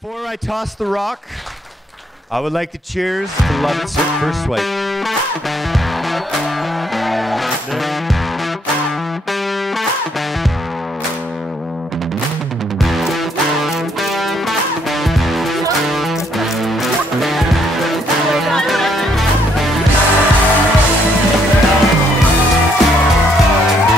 Before I toss the rock, I would like to cheers to Love Sip First Swipe.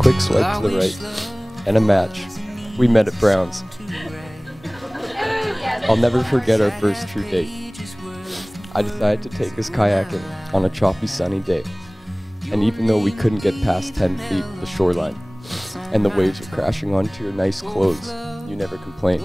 Quick swipe to the right and a match, we met at Brown's. I'll never forget our first true date. I decided to take us kayaking on a choppy sunny day, and even though we couldn't get past 10 feet of the shoreline, and the waves were crashing onto your nice clothes, you never complained.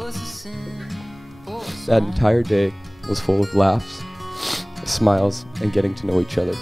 That entire day was full of laughs, smiles, and getting to know each other.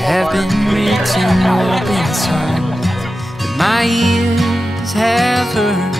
Have been written sung that my ears have heard,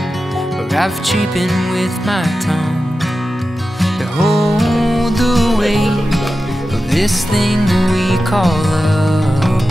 or I've cheapened with my tongue to hold the weight of this thing that we call love.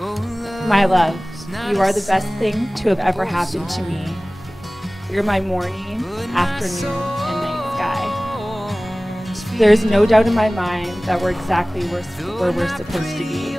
Oh, My love, you are the best thing to have ever happened to me. You're my morning, afternoon, and night sky. There is no doubt in my mind that we're exactly where, where we're supposed to be.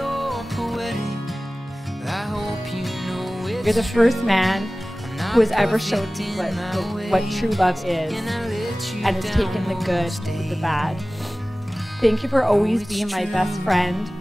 You're the first man who has ever shown me what, what true love is and has taken the good with the bad. Thank you for always being my best friend,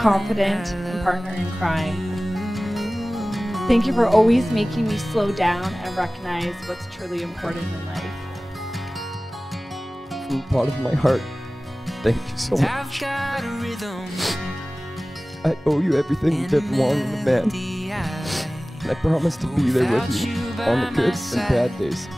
confident, and partner in crime. Thank you for always making me slow down and recognize what's truly important in life. From the bottom of my heart, thank you so much. I've got a rhythm. I owe you everything you've ever wanted in a man, and I promise to be there with you on the good and bad days,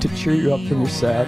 to cheer you up when you're sad,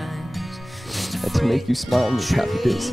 and to make you smile on your happy days.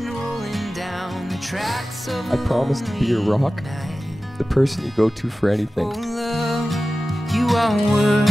I promise to be your rock, the person you go to for anything. You are worth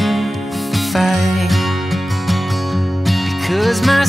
the because my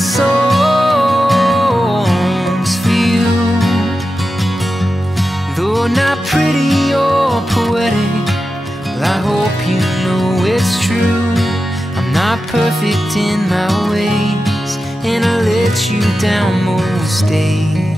for you. Though not pretty or poetic, well, I hope you know it's true. I'm not perfect in my ways, and I let you down most days.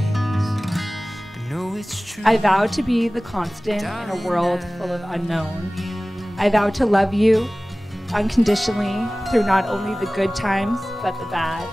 I vow to be the constant in a world full of unknown. I vow to love you unconditionally through not only the good times, but the bad.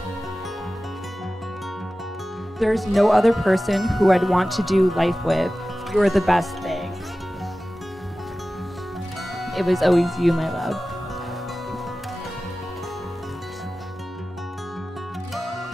There's no other person who I'd want to do life with. You're the best thing. It was always you, my love.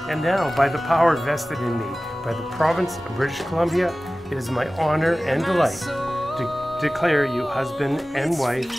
And now, by the power vested in me by the province of British Columbia, it is my honor and delight to declare you husband and wife.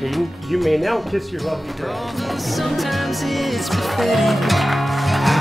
Hayden, you may now kiss your lovely bride. Sometimes it's pathetic. I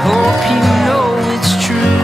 hope you know it's true.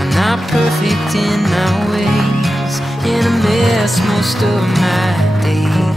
I'm not perfect in my ways, and mess most of my days.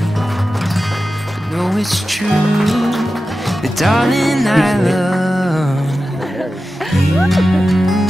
But know it's true. But darling, I love you.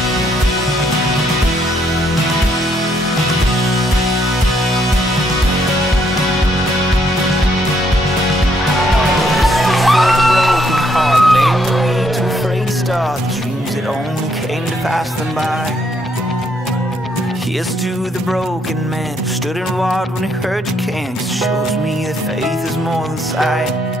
Here's to the broken man stood and watched when he heard you can. Cause it shows me that faith is more than sight.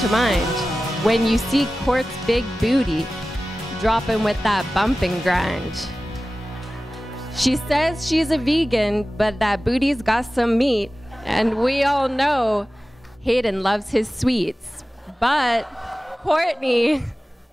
To mind when you see Court's big booty dropping with that bump and grind. She says she's a vegan, but that booty's got some meat, and we all know Hayden loves his sweets. But Courtney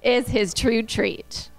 is his true treat.